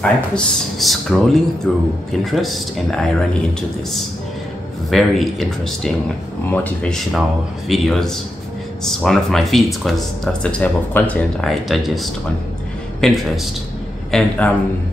I was scrolling through Pinterest and I ran into this very interesting motivational videos. It's one of my feeds because that's the type of content I digest on Pinterest. And um,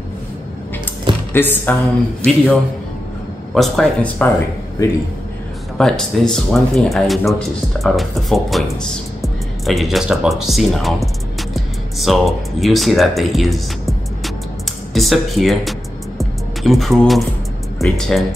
this um, video was quite inspiring, really. But there's one thing I noticed out of the four points that you're just about to see now. So you see that there is disappear, improve, return,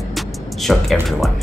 shock everyone.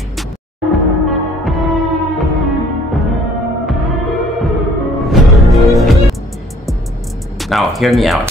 Now hear me out.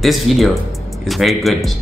This video is very good,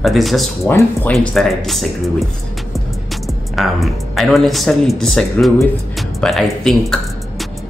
but there's just one point that I disagree with. Um, I don't necessarily disagree with, but I think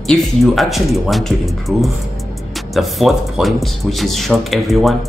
if you actually want to improve, the fourth point, which is shock everyone,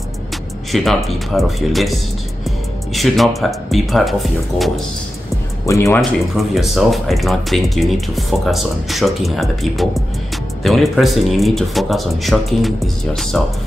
should not be part of your list. It should not be part of your goals. When you want to improve yourself, I do not think you need to focus on shocking other people. The only person you need to focus on shocking is yourself.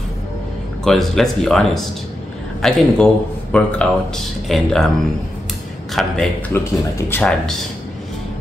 Because let's be honest, I can go work out and um, come back looking like a Chad,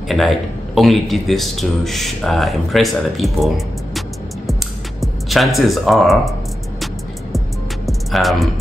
and I only did this to uh, impress other people. Chances are um,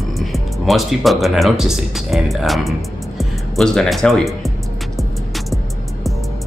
most people are gonna notice it and um, who's gonna tell you?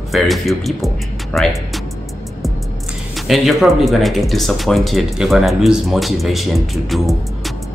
Very few people right? And you're probably gonna get disappointed. You're gonna lose motivation to do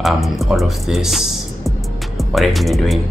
um, all of this whatever you're doing.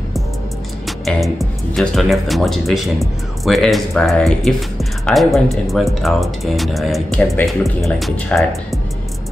And you just don't have the motivation. Whereas by if i went and worked out and i came back looking like a child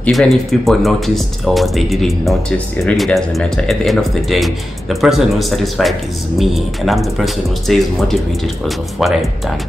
even if people noticed or they didn't notice it really doesn't matter. At the end of the day the person who's satisfied is me and i'm the person who stays motivated because of what i've done.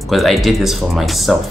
Because i did this for myself.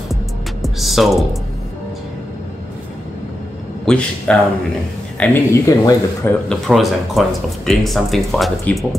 So which um i mean you can weigh the, pro the pros and cons of doing something for other people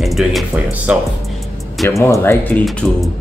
and doing it for yourself. You're more likely to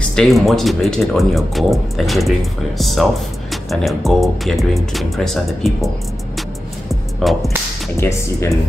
stay motivated on your goal that you're doing for yourself than a goal you're doing to impress other people. Well, I guess you can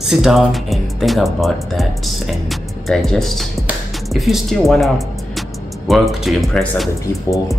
sit down and think about that and digest. If you still wanna work to impress other people,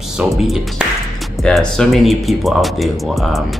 so be it. There are so many people out there who are um,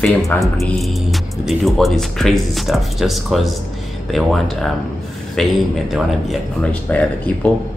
fame hungry, they do all this crazy stuff just because they want um, fame and they want to be acknowledged by other people.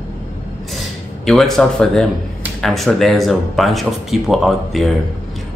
It works out for them I'm sure there's a bunch of people out there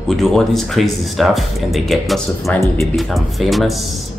who do all this crazy stuff and they get lots of money, they become famous.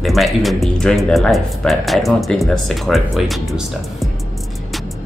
They might even be enjoying their life, but I don't think that's the correct way to do stuff.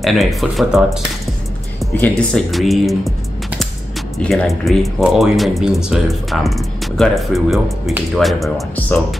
Anyway, food for thought. You can disagree, you can agree. We're all human beings, so if um, we got a free will, we can do whatever we want. So,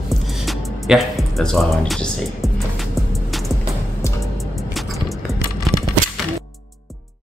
yeah, that's all I wanted to say.